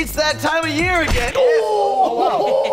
It's that time of year again. Oh,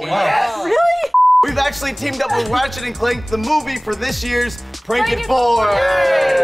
wow. Really? We've actually teamed up with Ratchet and Clank, the movie, for this year's Prank It Forward.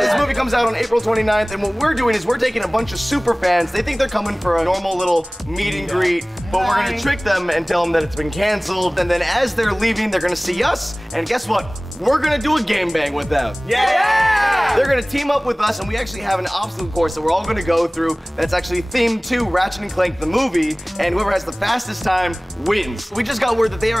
This movie comes out on April 29th, and what we're doing is we're taking a bunch of super fans. They think they're coming for a normal little meet and greet, but we're gonna trick them and tell them that it's been canceled. And then as they're leaving, they're gonna see us, and guess what? We're gonna do a game bang with them. Yeah! They're gonna team up with us, and we actually have an obstacle course that we're all gonna go through that's actually themed to Ratchet and Clank the movie, and whoever has the fastest time wins. We just got word that they are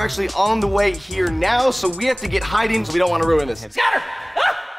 actually on the way here now, so we have to get hiding, so we don't wanna ruin this. Scatter! Ah!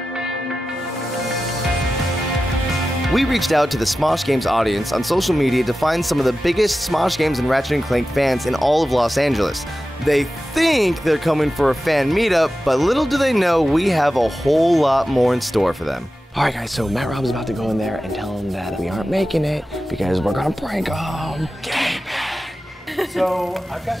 We reached out to the Smosh Games audience on social media to find some of the biggest Smosh Games and Ratchet and Clank fans in all of Los Angeles. They think they're coming for a fan meetup, but little do they know we have a whole lot more in store for them. All right, guys, so Matt Raub's about to go in there and tell them that we aren't making it because we're gonna prank them. him. So I've got,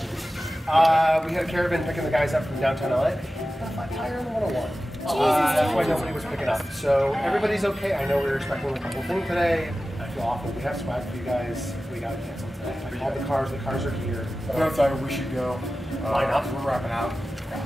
uh, we had a caravan picking the guys up from downtown LA. Got a flat tire on the 101. Uh, that's why nobody was picking up. So everybody's okay. I know we were expecting a couple things today. I feel awful. We have swag for you guys. We got canceled today. I called the cars. The cars are here. That's how we should go. Line up. Uh, we're wrapping out.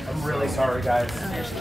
I'm really sorry, guys.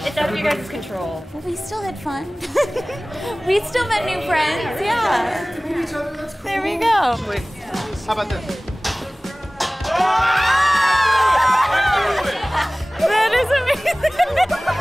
It's out of your guys' control. Well, we still had fun. we still met new friends. Yeah. There we go. Wait, How about this? That is amazing.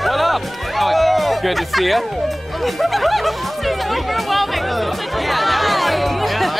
What up? Oh, good to see you.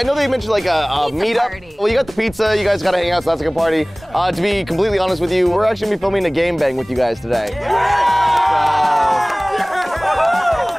know they mentioned like a, a meetup. party. Well, you got the pizza. You guys got to hang out, so that's like a party. Uh, to be completely honest with you, we're actually gonna be filming a game bang with you guys today.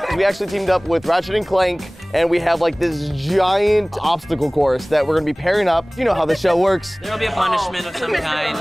So, we actually teamed up with Ratchet and Clank, and we have like this giant obstacle course that we're gonna be pairing up. You know how the show works. There'll be a punishment of some kind.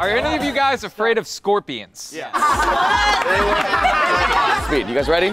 Are any of you guys afraid of scorpions? Yeah. Speed, You guys ready?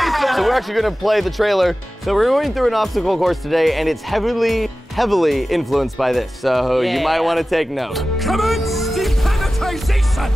So we're actually gonna play the trailer. So we're going through an obstacle course today, and it's heavily, heavily influenced by this. So you might want to take note. Commence deplanetization!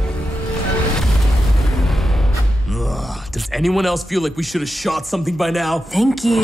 Ugh, Does anyone else feel like we should have shot something by now? Thank you.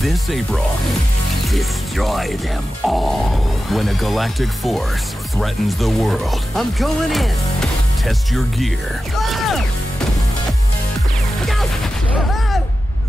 This April, destroy them all. When a galactic force threatens the world, I'm going in. test your gear.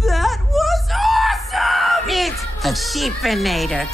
That was awesome! It's a sheepinator.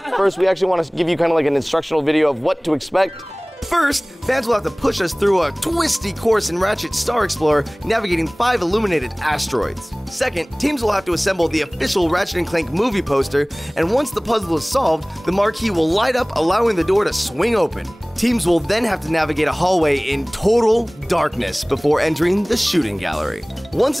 First, we actually want to give you kind of like an instructional video of what to expect. First, fans will have to push us through a twisty course in Ratchet Star Explorer, navigating five illuminated asteroids. Second, teams will have to assemble the official Ratchet and Clank movie poster, and once the puzzle is solved, the marquee will light up, allowing the door to swing open. Teams will then have to navigate a hallway in total darkness before entering the shooting gallery. Once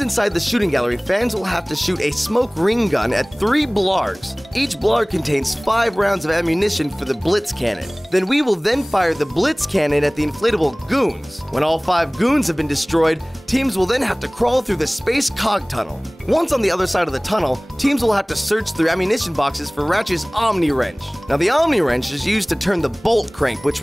inside the shooting gallery, fans will have to shoot a smoke ring gun at three blargs. Each blarg contains five rounds of ammunition for the blitz cannon. Then we will then fire the blitz cannon at the inflatable goons. When all five goons have been destroyed, teams will then have to crawl through the space cog tunnel. Once on the other side of the tunnel, teams will have to search through ammunition boxes for Ratchet's Omni Wrench. Now, the Omni Wrench is used to turn the bolt crank, which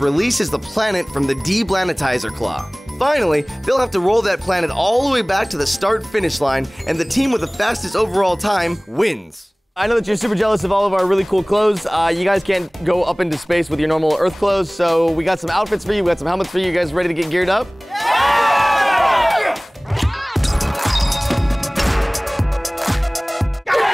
releases the planet from the deplanetizer claw. Finally, they'll have to roll that planet all the way back to the start finish line, and the team with the fastest overall time wins. I know that you're super jealous of all of our really cool clothes. Uh, you guys can't go up into space with your normal Earth clothes, so we got some outfits for you. We got some helmets for you. You guys ready to get geared up? I've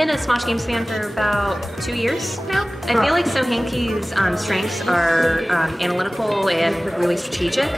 been a Smosh Games fan for about two years now. I feel like Sohinki's um, strengths are um, analytical and really strategic.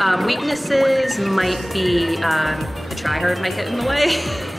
Um, weaknesses might be um, the tryhard might get in the way.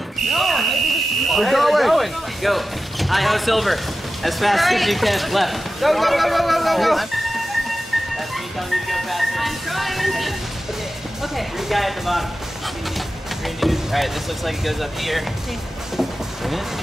No, we're going. Go. Hi ho, Silver. As fast as you can. Left. Go, go, go, go, go, go, go. That's when you to go faster. I'm trying. Okay. Green guy at the bottom. Green dude. All right, this looks like it goes up here.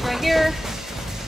Right here.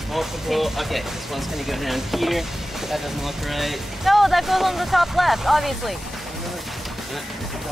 Multiple. Okay, this one's gonna go down here. That doesn't look right. No, that goes on the top left, obviously.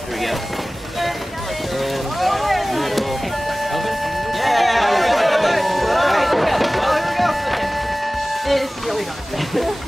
Here we go. And middle. Yeah. This really not.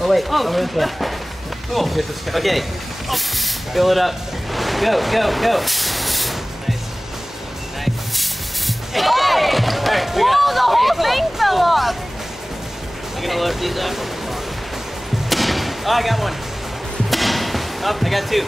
Oh wait. Oh. Over this way. Oh, hit this guy. Okay. Fill it up. Go, go, go. Nice. Whoa, the whole thing fell off. I'm gonna load these up. Oh, I got one. Oh, I got two.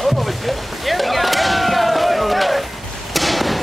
Oh, it's good. There we go.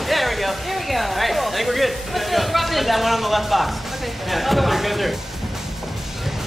There we go. There we go. All right, I think we're good. Put Let's go. Put that one on the left box. Okay. Yeah, go through, go through.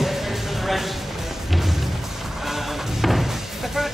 Here's for the wrench. Um,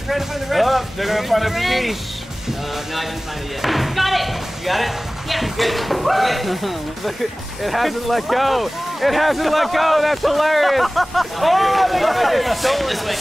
try to find the wrench. Oh, they're gonna find a Wrench. piece. Uh, no, I didn't find it yet. Got it. You got it? Yeah. Good. Okay. Look, it it hasn't let go. It hasn't let go. That's hilarious. Oh, they got it. This way.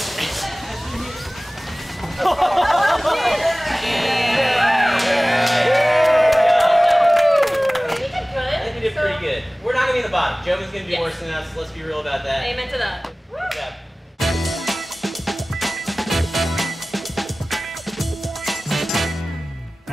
I think we did pretty good. We're not gonna be in the bottom. Jovi's gonna be worse than us. Let's be real about that. Amen to that.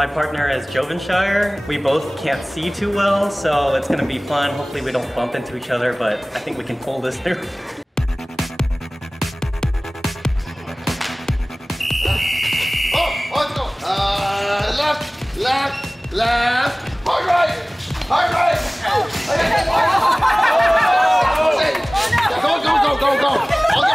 My partner is Jovenshire. We both can't see too well, so it's gonna be fun. Hopefully we don't bump into each other, but I think we can pull this through.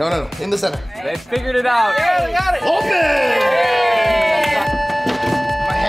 no, no, no. In the center. They figured it out. Open!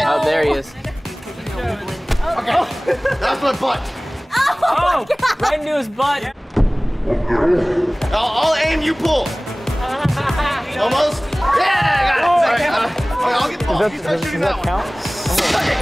Oh, there he is. Okay. That's my butt. Oh, right into his butt. I'll, I'll aim, you pull. Almost. Yeah, I got it. All right, uh, all right, I'll get the ball. You start shooting that, one. count?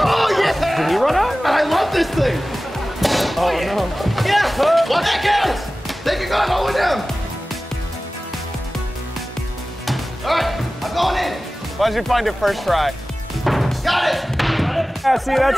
Oh, yeah. Did he run out? I love this thing. Oh no. Yeah. Watch that Why don't you find it first try? Got it. Yeah, see, that's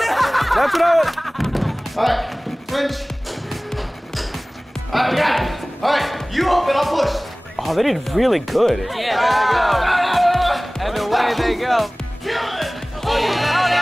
that's what I was. All right, French. All right, we got it. All right, you open, I'll push. Oh, they did really good. Ah, And away they go. That's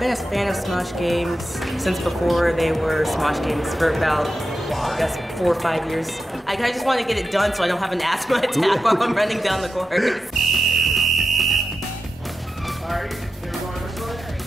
been a fan of Smosh games since before they were Smosh games for about, I guess, four or five years. I kinda just want to get it done so I don't have an asthma attack while I'm running down the course.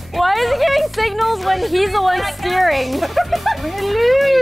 Why is he giving signals when he's the one steering?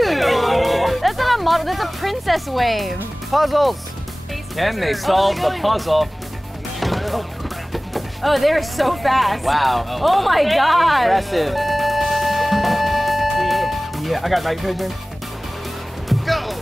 Hello. That's not a model. That's a princess wave. Puzzles. Can they solve the puzzle? Oh, they're so fast. Wow. Oh my god. Impressive. Yeah, I got night vision. Go!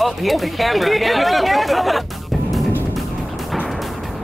Oh, he hit the camera again.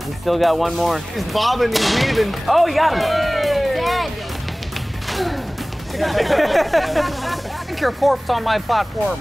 He's still got one more. He's bobbing, he's weaving. Oh, he got him. Dead. Think your corpse on my platform.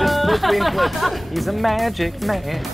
Just between clips. He's a magic man.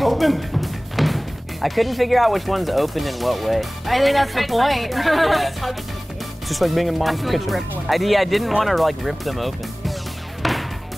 Open. I couldn't figure out which one's open in what way. I think that's the point. It's just like being in mom's kitchen. I, yeah, I didn't want to like rip them open.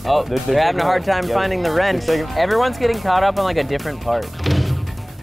Oh, they're, they're having a hard time Yep. finding the wrench. Everyone's getting caught up on like a different part.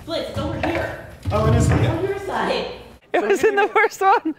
Blitz, over here. Oh, it is. On your side. It was in the first one.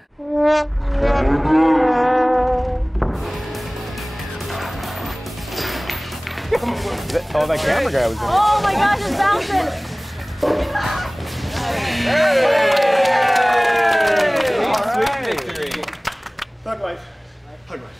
Oh, that camera guy was in. oh my gosh, it's bouncing. Sweet victory. Thug life. Thug life.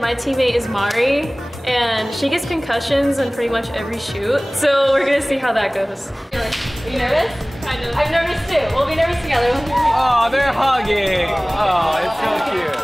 My teammate is Mari, and she gets concussions in pretty much every shoot. So we're gonna see how that goes. Are you nervous? Kind of. I'm nervous too. We'll be nervous together. Oh, they're hugging. Oh, it's so cute.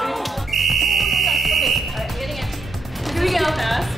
Here we go.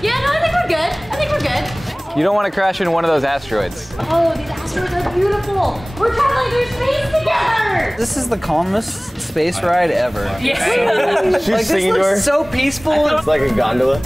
Yeah, no, I think we're good. I think we're good. You don't want to crash into one of those asteroids. Oh, these asteroids are beautiful. We're traveling through space together. This is the calmest space ride ever. Yes. She's like, this singing to her. so peaceful. It's like a gondola.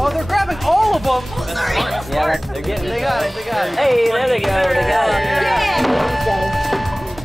Oh, they're grabbing all of them. Yeah, they're getting They got it. They got it. Hey, there they go. They got it. Yeah.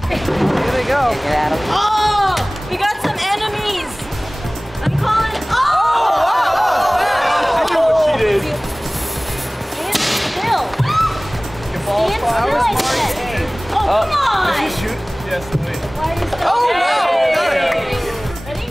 Here they go. Get at 'em. Oh, we got some enemies. I'm calling. Oh! oh, oh, oh, oh. I knew what she did. Stand still. Stand still, I said. Oh, come oh. on. Did she shoot? Yes, wait. Oh, Ready?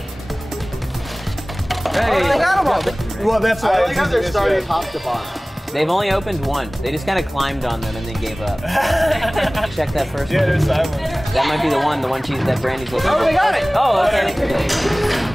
Hey. Oh, they got 'em all. Well, that's why I it's like how they're this starting way. top to bottom. They've only opened one. They just kind of climbed on them and then gave up. Check that first Yeah, one. there's silence. That might be the one, the one she's that Brandy's looking Oh, for. Oh, they got it. Oh, okay.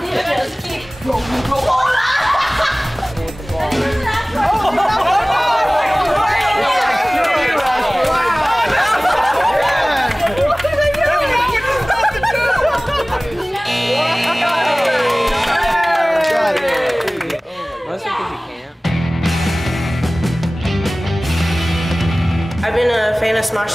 Just keep. Mostly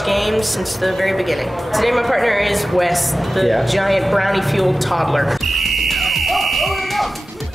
games since the very beginning. Today my partner is Wes, the Yeah. giant brownie-fueled toddler.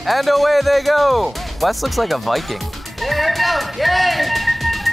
And away they go. Wes looks like a Viking.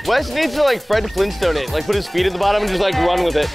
Wes needs to like Fred Flintstone it, like put his feet at the bottom and just like run with it.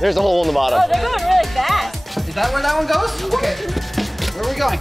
There's a hole in the bottom. Oh, they're going really fast. Is that where that one goes? Okay. Where are we going?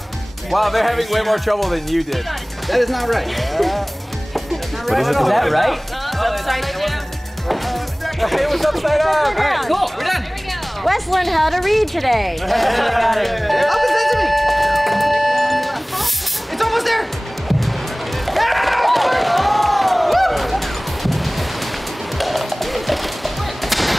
Wow, they're having way more trouble than you did. That is not right. That's not right Is at that right? Hey, it was upside down. All right, cool. We're done. Wes learned how to read today. Opposite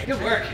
awesome. Good work.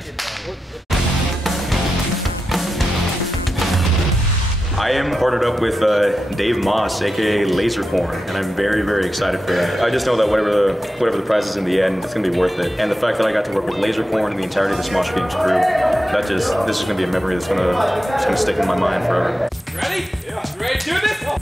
I am partnered up with uh, Dave Moss, aka Lasercorn, and I'm very, very excited for that. I just know that whatever the whatever the prize is in the end, it's gonna be worth it. And the fact that I got to work with Lasercorn and the entirety of the Smosh Games crew, that just this is gonna be a memory that's gonna it's gonna stick in my mind forever. Ready? Yeah. You ready to do this? Oh!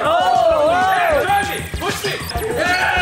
Oh! Yeah, drive me! Push me! It's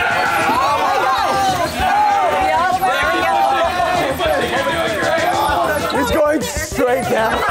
straight down. Okay,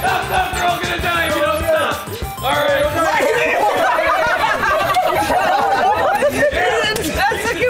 stop, stop! We're all gonna die if you don't stop! Alright!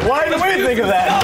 Why did we think of that?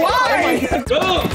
Why? Boom!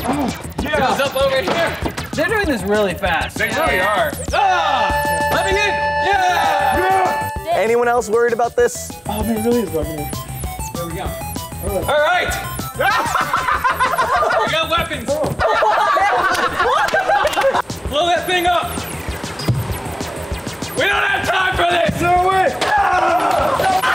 Yeah, it's up over here! They're doing this really fast. They really are. Ah! Let me in! Yeah! Anyone else worried about this? Oh, man, really is rubbing it. There we go. Alright! we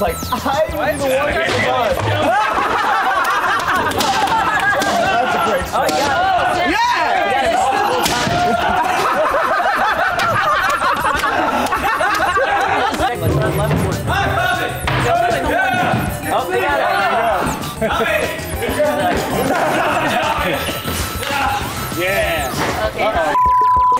like, I'm the one Get who's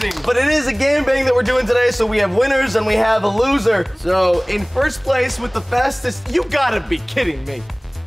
amazing. But it is a game bang that we're doing today, so we have winners and we have a loser. So in first place with the fastest, you gotta be kidding me.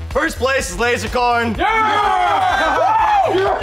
First place is laser Lasercorn.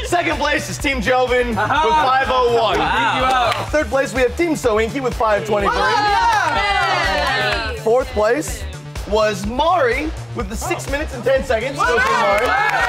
Second place is Team Joven with 501. Wow. Third place we have Team Sohinki with 523. Fourth place, was Mari with the 6 minutes and 10 seconds. Go Team Mari.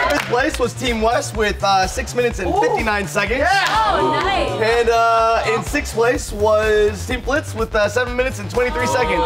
Fifth place was Team Wes with uh, 6 minutes and 59 seconds. Oh, nice. And uh, in sixth place was Team Blitz with uh, 7 minutes and 23 seconds.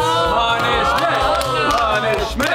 Punishment!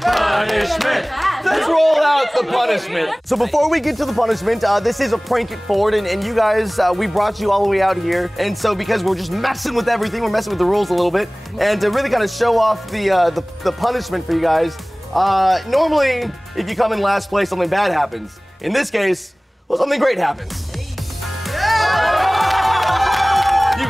Punishment! Let's roll out the punishment. So before we get to the punishment, uh, this is a prank it forward, and, and you guys, uh, we brought you all the way out here, and so because we're just messing with everything, we're messing with the rules a little bit, and to really kind of show off the uh, the, the punishment for you guys. Uh, normally, if you come in last place, something bad happens. In this case, well, something great happens.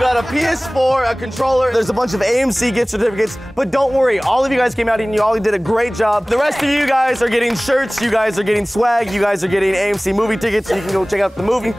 Got a PS4, a controller. There's a bunch of AMC gift certificates, but don't worry, all of you guys came out and you all did a great job. The rest of you guys are getting shirts, you guys are getting swag, you guys are getting AMC movie tickets, so you can go check out the movie.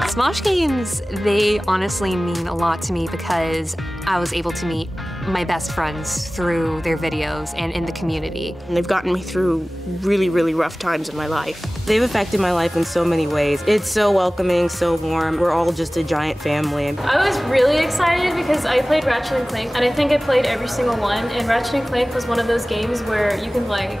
Smosh games, they honestly mean a lot to me because I was able to meet my best friends through their videos and in the community. And they've gotten me through really, really rough times in my life. They've affected my life in so many ways. It's so welcoming, so warm. We're all just a giant family. I was really excited because I played Ratchet and Clank, and I think I played every single one. And Ratchet and Clank was one of those games where you can like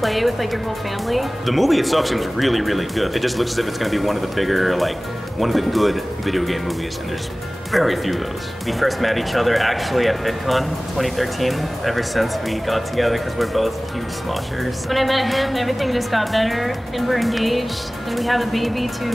play with like your whole family. The movie itself seems really, really good. It just looks as if it's going to be one of the bigger, like, one of the good video game movies, and there's very few of those. We first met each other actually at VidCon 2013. Ever since we got together because we're both huge Smoshers. When I met him, everything just got better, and we're engaged, and we have a baby too.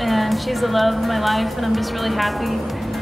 And she's the love of my life, and I'm just really happy.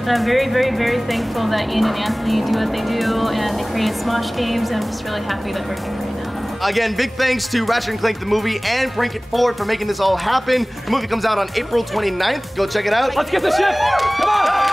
And I'm very, very, very thankful that Ian and Anthony do what they do, and they create Smosh games, and I'm just really happy that we're here right now. Again, big thanks to Ratchet and Clank the movie and Prank It Forward for making this all happen. The movie comes out on April 29th. Go check it out. Let's get the ship! Come on!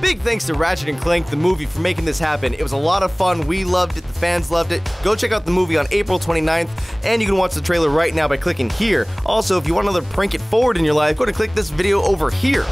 Big thanks to Ratchet and Clank the movie for making this happen. It was a lot of fun. We loved it. The fans loved it. Go check out the movie on April 29th, and you can watch the trailer right now by clicking here. Also, if you want another Prank It Forward in your life, go to click this video over here.